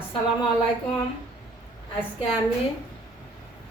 আসসালামু আলাইকুম। আজকে আমি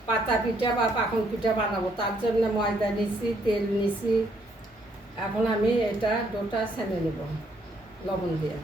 পাতা পিঠা বা পাখন পিঠা বানাবো। তার জন্য ময়দা নিছি, তেল নিছি। এখন আমি এটা ডোটা ছেনে নেব, লবণ দিয়ে।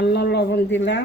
অন্য লবণ দিলাম।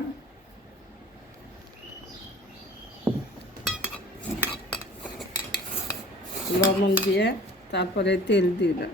লবণ দিয়ে তারপরে তেল দিলাম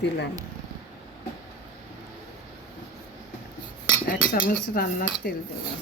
দিলাম। এক চামচ রান্নার তেল দিলাম।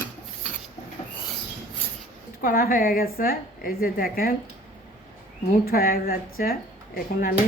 করা হয়ে গেছে। এই যে দেখেন, মুঠ হয়ে যাচ্ছে। এখন আমি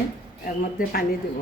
এর মধ্যে পানি দেব।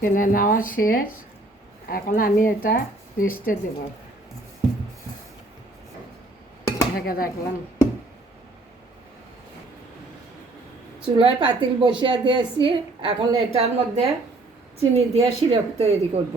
টেনে নেওয়া শেষ। এখন আমি এটা রেস্টে দেব। ঢেকে রাখলাম। চুলায় পাতিল বসিয়ে দিয়েছি। এখন এটার মধ্যে চিনি দিয়ে সিরাপ তৈরি করব।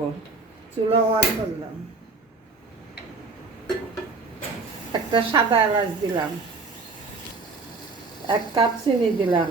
চুলা অন করলাম। একটা সাদা এলাচ দিলাম। এক কাপ চিনি দিলাম।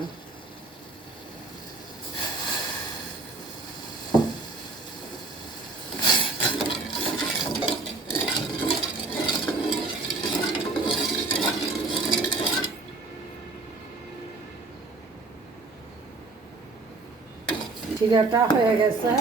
চিরাটা হয়ে গেছে,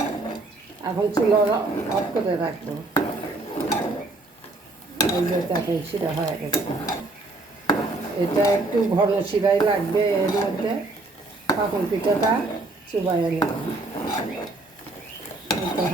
এখন চুলো অফ করে রাখব। এই শিরা হয়ে গেছে। এটা একটু ঘন শিরাই লাগবে এর মধ্যে। পাখন পিঠাটা চুবাইয়ে নিলাম।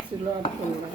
চুলো অফ করলাম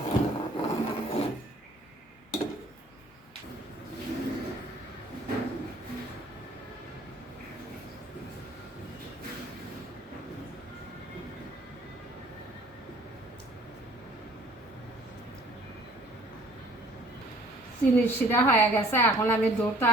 চিনির শিরা হয়ে গেছে। এখন আমি দোটা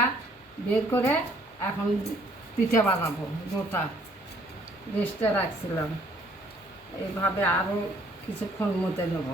বের করে এখন পিঠে বানাবো, দোটা। রেস্টে রাখছিলাম। এইভাবে আরও কিছুক্ষণ মতে নেব।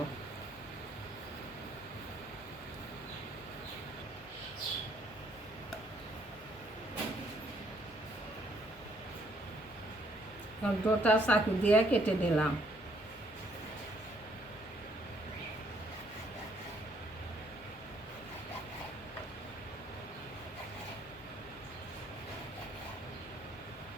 ডোটা চাকু দিয়ে কেটে নিলাম।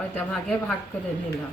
কয়টা ভাগে ভাগ করে নিলাম?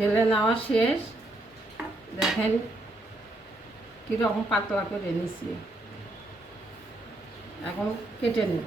ঢেলে নেওয়া শেষ। দেখেন কীরকম পাতলা করে নিছি। এখন কেটে নেব।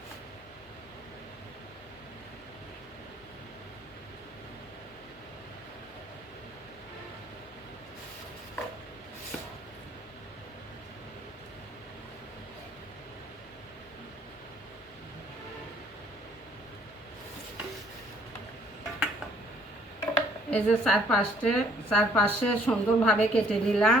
এই যে চার পাঁচটে চার পাশে সুন্দরভাবে কেটে নিলাম।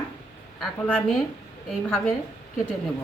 এখন আমি এইভাবে কেটে নেব।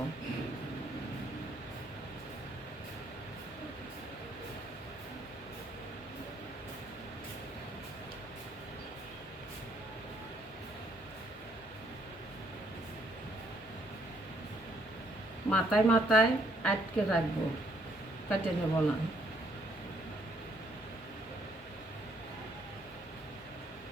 মাথায় মাথায় আটকে রাখব, কেটে নেব না।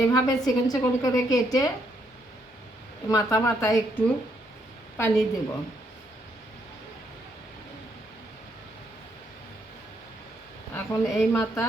এইভাবে চিকন চিকন করে কেটে মাথা মাথা একটু পানি দেব। এখন এই মাথা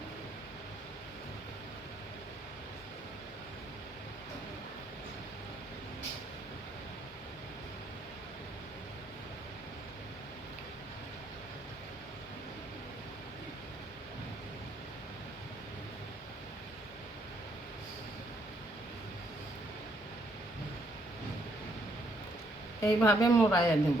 এইভাবে মোড়াইয়া নেব।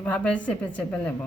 এভাবে চেপে চেপে নেব।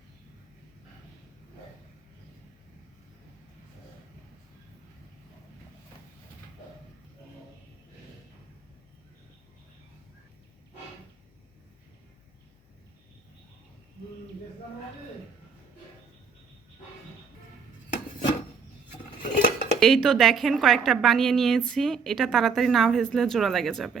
এই তো দেখেন কয়েকটা বানিয়ে নিয়েছি। এটা তাড়াতাড়ি না ভেজলে জোড়া লেগে যাবে।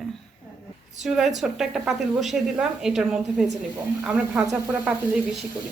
চুলায় ছোট্ট একটা পাতিল বসিয়ে দিলাম, এটার মধ্যে ভেজে নিব। আমরা ভাজা পোড়া পাতিলেই বেশি করি।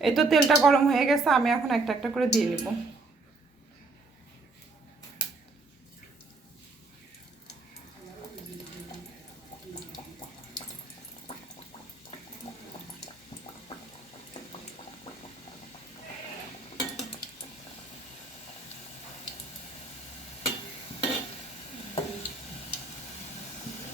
এই তো তেলটা গরম হয়ে গেছে, আমি এখন একটা একটা করে দিয়ে নিব।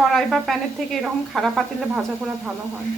কড়াই বা প্যানের থেকে এরকম খারাপ পাতিলে ভাজা পোড়া ভালো হয়।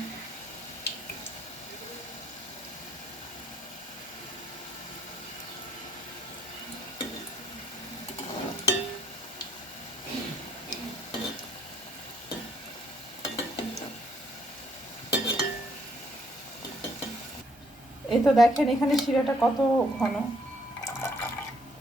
এই তো দেখেন এখানে শিরাটা কত ঘন।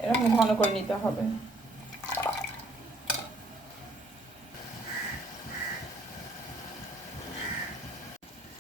এরকম ঘন করে নিতে হবে।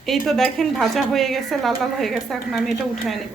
এই তো দেখেন ভাজা হয়ে গেছে লাল লাল হয়ে গেছে এখন আমি এটা উঠায় নিব।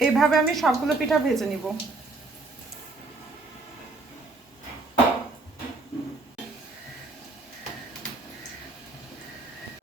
এইভাবে আমি সবগুলো পিঠা ভেজে নিব।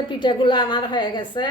পিঠাগুলো আমার হয়ে গেছে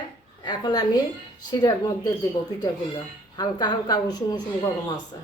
এখন আমি শিরার মধ্যে দেব পিঠাগুলো। হালকা হালকা উষুম উষুম গরম আছে।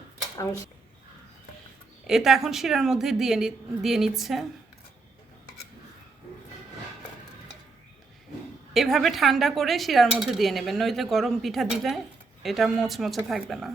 এটা এখন শিরার মধ্যে দিয়ে নি- দিয়ে নিচ্ছে। এভাবে ঠান্ডা করে শিরার মধ্যে দিয়ে নেবেন, নইলে গরম পিঠা দিলে এটা মোচমোচে থাকবে না।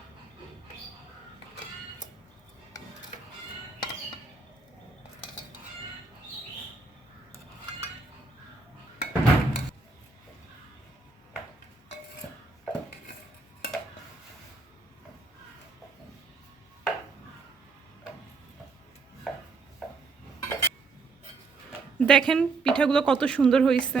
দেখেন পিঠাগুলো কত সুন্দর হয়েছে।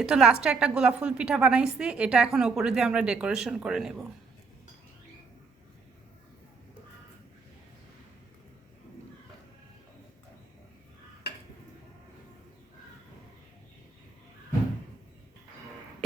এ তো লাস্টে একটা গোলাপ ফুল পিঠা বানাইছি, এটা এখন ওপরে দিয়ে আমরা ডেকোরেশন করে নেব।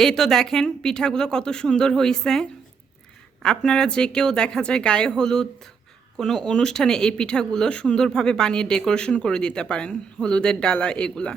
এই তো দেখেন পিঠাগুলো কত সুন্দর হয়েছে। আপনারা যে কেউ দেখা যায় গায়ে হলুদ কোনো অনুষ্ঠানে এই পিঠাগুলো সুন্দরভাবে বানিয়ে ডেকোরেশন করে দিতে পারেন, হলুদের ডালা, এগুলা।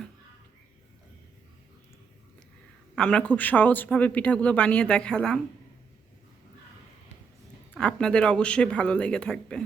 আমরা খুব সহজভাবে পিঠাগুলো বানিয়ে দেখালাম। আপনাদের অবশ্যই ভালো লেগে থাকবে।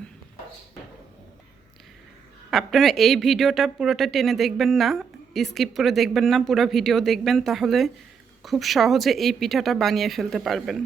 আপনারা এই ভিডিওটা পুরোটা টেনে দেখবেন না, স্কিপ করে দেখবেন না, পুরো ভিডিও দেখবেন, তাহলে খুব সহজে এই পিঠাটা বানিয়ে ফেলতে পারবেন।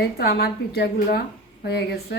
এই তো আমার পিঠেগুলো হয়ে গেছে।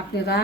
আপনারা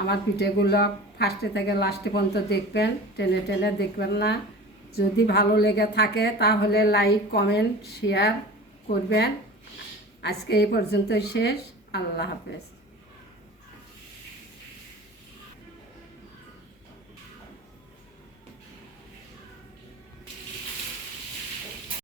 আমার পিঠেগুলো ফার্স্টে থেকে লাস্টে পর্যন্ত দেখবেন, টেনে টেনে দেখবেন না। যদি ভালো লেগে থাকে তাহলে লাইক কমেন্ট শেয়ার করবেন। আজকে এই পর্যন্তই শেষ। আল্লাহ হাফেজ।